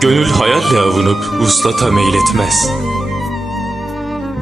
Gönül hayalle avunup uslata meyletmez.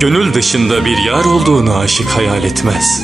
Gönül dışında bir yar olduğunu aşık hayal etmez.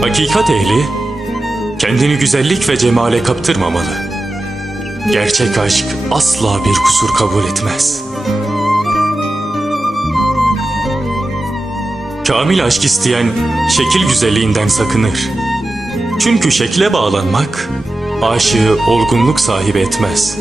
Hakikat ehli kendini güzellik ve cemale kaptırmamalı. Gerçek aşk asla bir kusur kabul etmez. Kamil aşk isteyen şekil güzelliğinden sakınır. Çünkü şekle bağlanmak aşığı olgunluk sahibi etmez.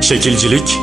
Şekilcilik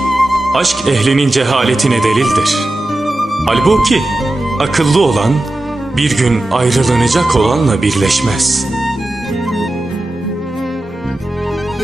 aşk ehlinin cehaletine delildir. Halbuki akıllı olan bir gün ayrılınacak olanla birleşmez.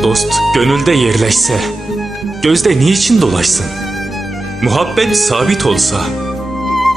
Dost gönülde yerleşse, gözde niçin dolaşsın? Muhabbet sabit olsa,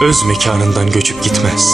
öz mekanından göçüp gitmez.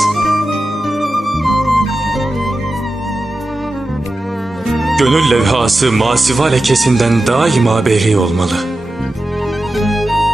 Gönül levhası masiva lekesinden daima beri olmalı.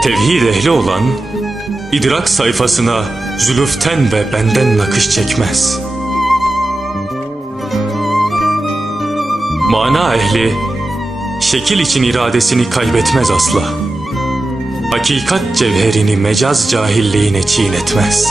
Tevhid ehli olan, idrak sayfasına zülüften ve benden nakış çekmez. Mana ehli, şekil için iradesini kaybetmez asla. Hakikat cevherini mecaz cahilliğine çiğnetmez.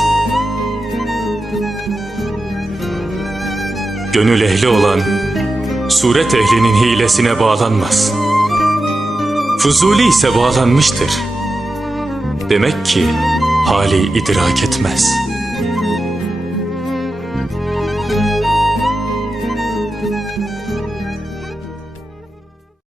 Gönül ehli olan, suret ehlinin hilesine bağlanmaz. Fuzuli ise bağlanmıştır. Demek ki hali idrak etmez.''